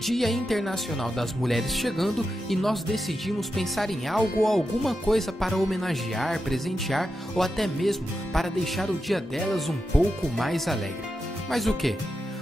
Dia Internacional das Mulheres chegando e nós decidimos pensar em algo ou alguma coisa para homenagear, presentear ou até mesmo para deixar o dia delas um pouco mais alegre. Mas o que?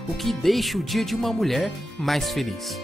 O que deixa o dia de uma mulher mais feliz?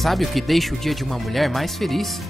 Sabe o que deixa o dia de uma mulher mais feliz?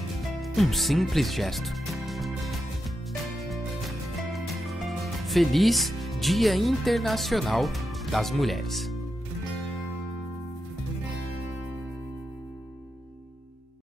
Um simples gesto. Feliz Dia Internacional das Mulheres.